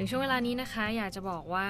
ถึงช่วงเวลานี้นะคะ อยากจะบอกว่า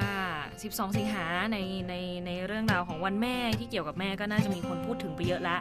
12 สิงหาในในในเรื่องราวของวันแม่ที่เกี่ยวกับแม่ก็น่าจะมีคนพูดถึงไปเยอะละ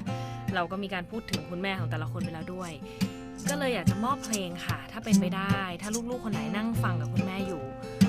เราก็มีการพูดถึงคุณแม่ของแต่ละคนไปแล้วด้วย ก็เลยอยากจะมอบเพลงค่ะ ถ้าเป็นไปได้ ถ้าลูกๆคนไหนนั่งฟังกับคุณแม่อยู่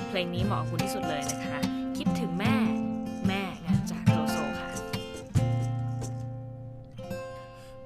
เพลงนี้เหมาะคุณที่สุดเลยนะคะ คิดถึงแม่แม่งานจากโลโซค่ะ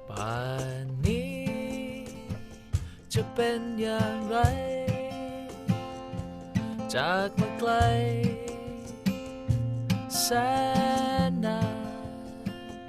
ป่านนี้จะเป็นอย่างไร จากมาไกล แสนนาน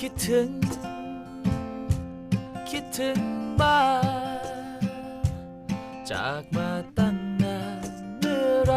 คิดถึง คิดถึงบ้านจากมาตั้งนานเมื่อไร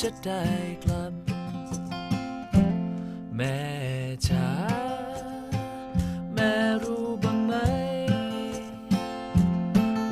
จะได้กลับ แม่จ๋าแม่รู้บ้างไหม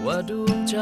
ว่าดวงใจ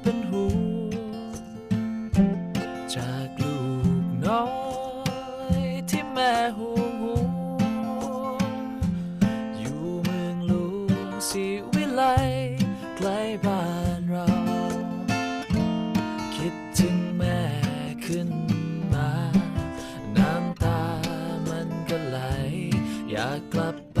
ากกลับไป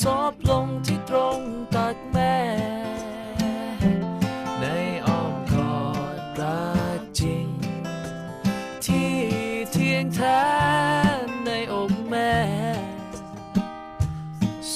ซอบลงที่ตรงตักแม่ ในอ้อมกอดรักจริง ที่เที่ยงแท้ในอกแม่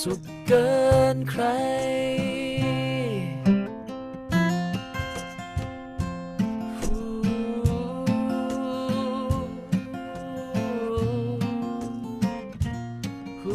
สุขเกินใคร คิด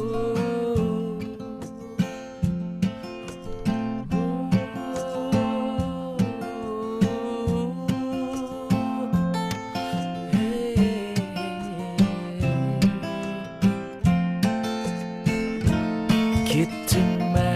ถึงแม่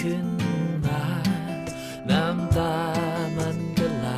ขึ้นมา น้ำตามันก็ไหล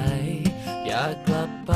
อยากกลับไป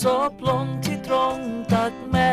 ซบลงที่ตรงตักแม่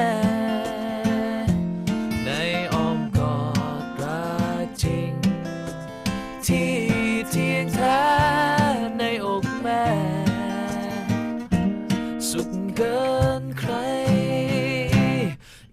สุขเกินใคร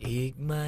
อีกไม่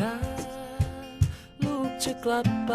นานลูกจะกลับไป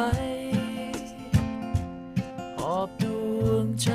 หอบดวงใจ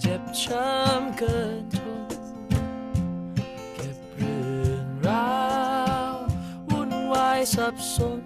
เจ็บช้ำเกินทนเก็บเรื่องราววุ่นวายสับสน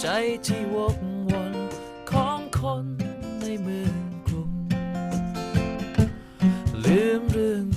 ใจที่วกวนของคนในเมือง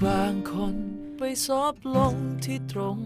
บางคนไปซอบลงที่ตรง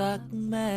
ตักแม่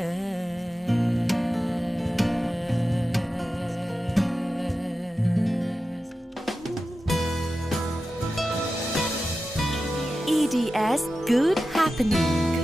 EDS Good Happening